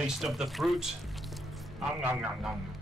taste of the fruit. Nom nom nom.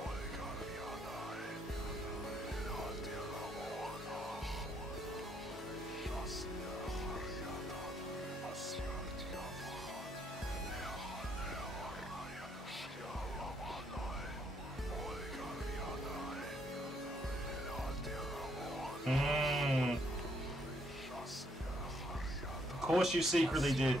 Course you secretly did.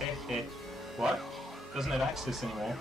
Eh, eh. What? Doesn't it access anymore?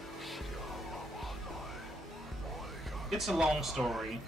It's a long story.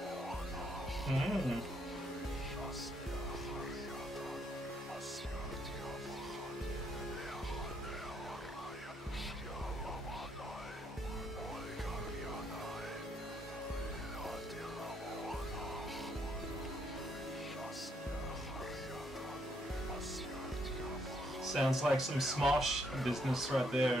Sounds like some Smosh business right there.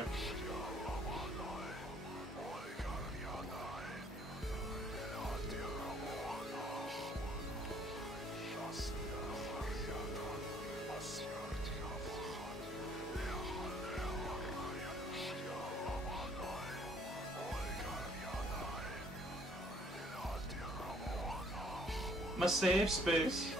My safe space.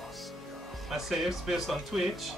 My safe space on Twitch.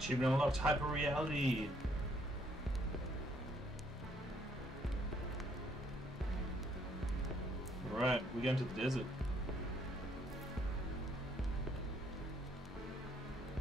Achievement unlocked hyper reality. Right, we go into the desert.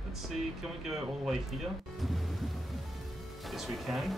Let's see, can we go all the way here? Yes we can.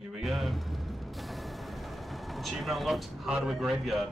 Here we go. Achievement unlocked, Hardware Graveyard.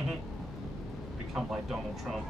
Mm-hmm. Become like Donald Trump.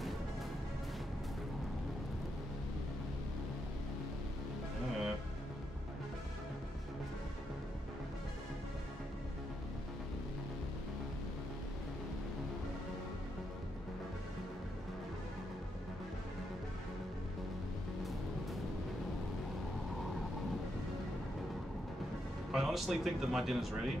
I honestly think that my dinner's ready.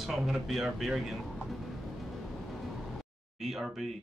So I'm gonna BRB again. BRB.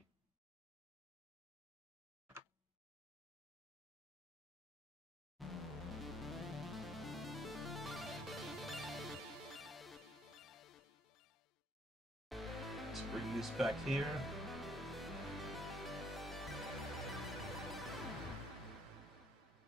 Let's bring this back here.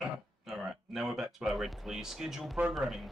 Alright, now we're back to our red clear schedule programming.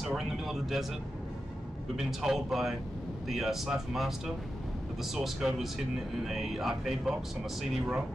So we're in the middle of the desert. We've been told by the uh, Slapper Master that the source code was hidden in a arcade box on a CD-ROM.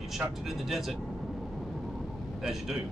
You chucked it in the desert. As you do.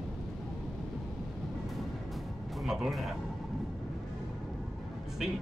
Where's my bone at? Feet.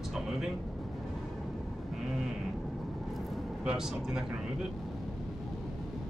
It's not moving? Hmm. Do I have something that can remove it?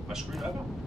My screwdriver? No,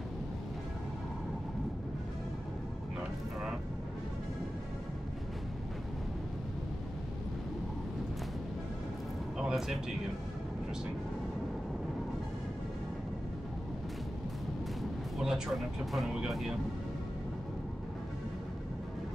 empty again. Interesting. What electronic component we got here?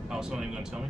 Oh, it's not even going to tell me.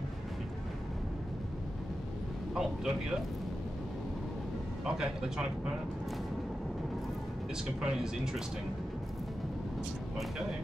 Oh, do I get it? Okay, electronic component. This component is interesting. Okay.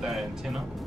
That antenna?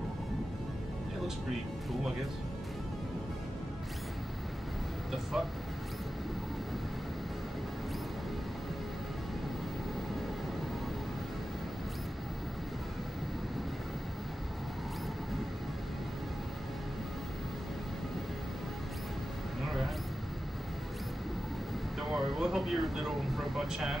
We'll help your little robot chat.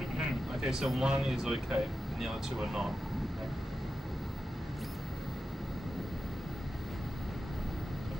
okay, so one is okay, and the other two are not.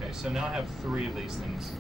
Okay, so now I have three of these things.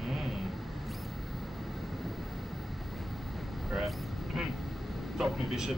Hmm. Right. Drop me, Bishop.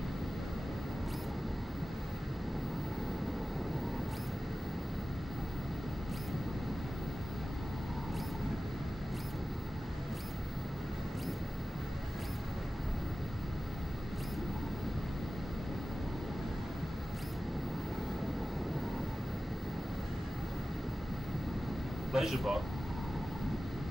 Pleasure bot.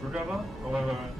Screwdriver. However, Alright.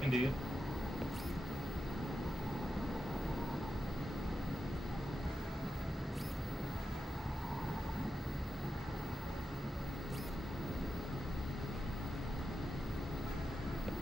Alright, I can do it.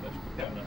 Electrical cabinet.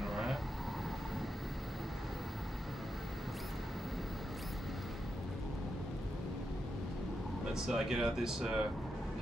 Alright. Let's uh, get out this uh,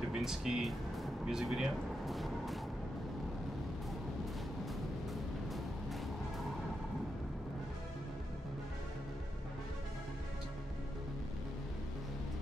Kavinsky music video.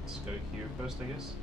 Let's go here first, I guess.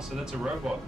So that's a robot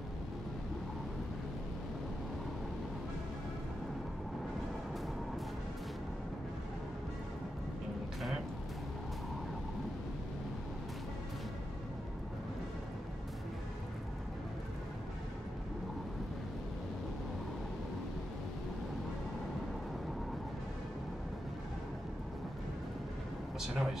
What's the noise?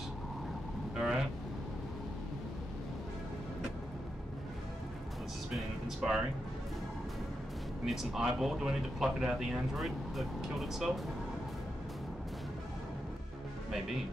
Alright. This has been inspiring. It needs an eyeball. Do I need to pluck it out of the android that killed itself? Maybe.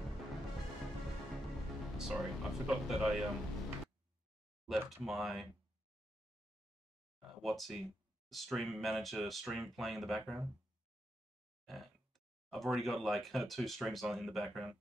Sorry, I forgot that I um left my uh, what's he stream manager stream playing in the background, and I've already got like two streams on in the background.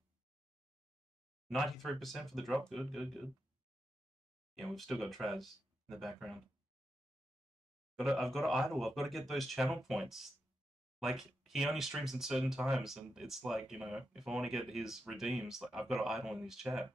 Ninety three percent for the drop. Good, good, good. Yeah, we've still got Traz in the background. Got to, I've got to idle. I've got to get those channel points. Like he only streams at certain times, and it's like you know, if I want to get his redeems, like I've got to idle in his chat.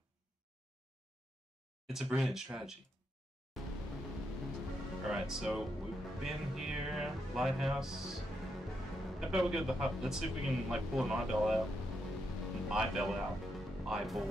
It's a brilliant strategy. All right, so we've been here, lighthouse. I bet we get the hut. Let's see if we can like pull an eyeball out. An eyeball out. Eyeball.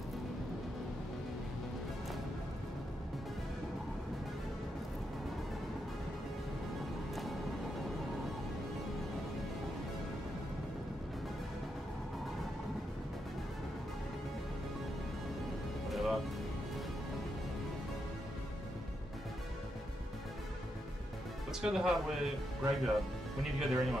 Let's go to the hardware graveyard. We need to go there anyway.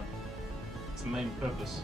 The main purpose.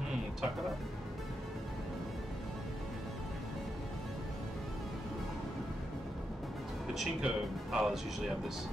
Hmm, tuck it up. Pachinko parlors usually have this.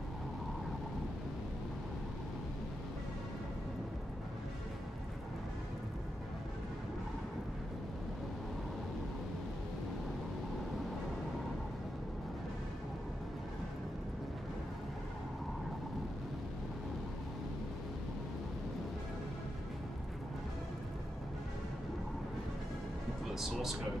The source code.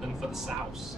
Then for the souse.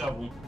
Need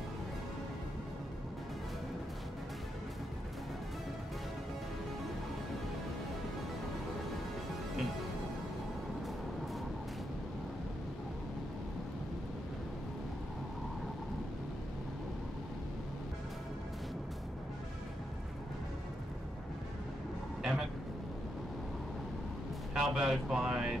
about if I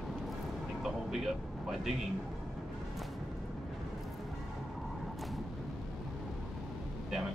make the hole bigger by digging? Damn it.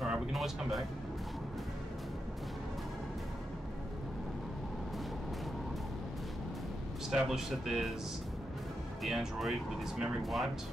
Alright, we can always come back. Established that there's the android with his memory wiped.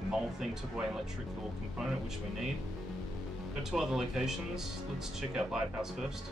The mole thing took away an electrical component, which we need. Got two other locations. Let's check out Lighthouse first.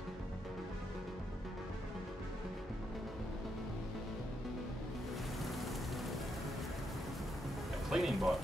A cleaning bot.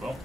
well.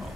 Oh.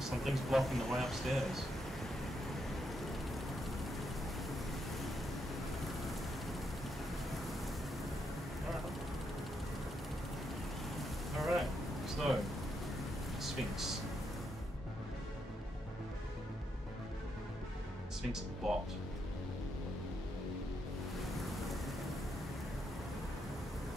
Something's blocking the way upstairs.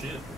Shit.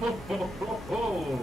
Whoa, whoa, whoa,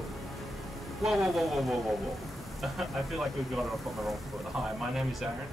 whoa. Whoa, whoa, whoa. I feel like we've got it off on the wrong foot. Hi, my name is Aaron.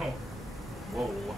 Oh. Whoa.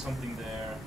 Something there?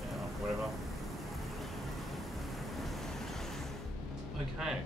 Yeah, whatever. Okay.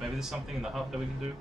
Maybe there's something in the hut that we can do.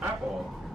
Apple.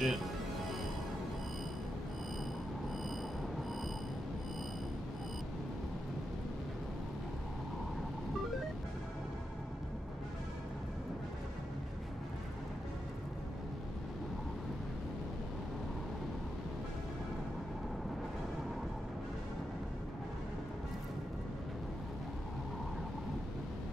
Shit.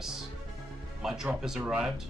Nice. My drop has arrived.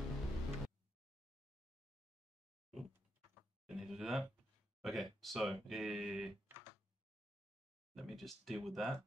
Didn't need to do that. Okay, so uh, let me just deal with that.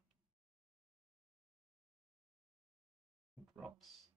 Drops.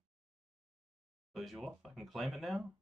Close you off. I can claim it now.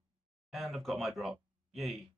And I've got my drop. Yay.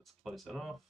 Let's close that off.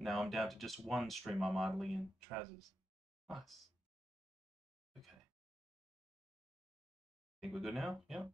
Now I'm down to just one stream I'm idling in. Trousers. Nice. Think we're good now? Yep.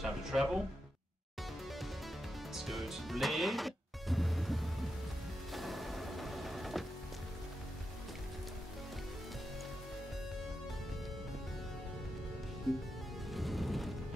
Time to travel. Let's go to leg.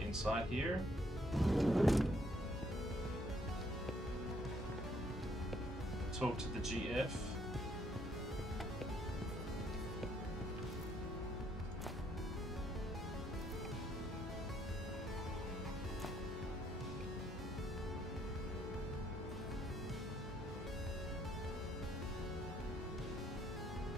Inside here. Talk to the GF.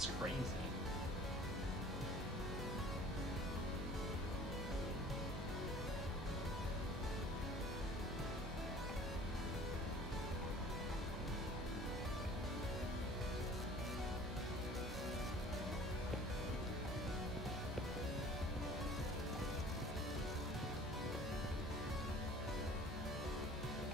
That's crazy.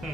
right,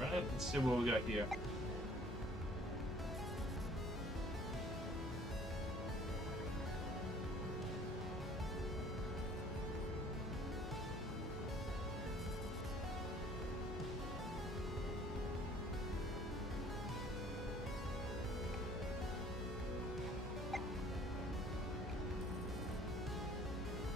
let's see what we got here.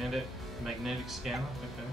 Magnetic magnetic scanner. Okay,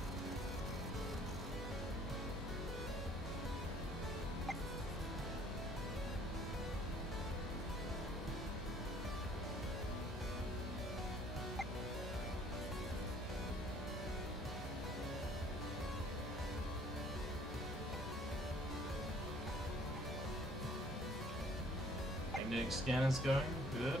scanner's going. Good.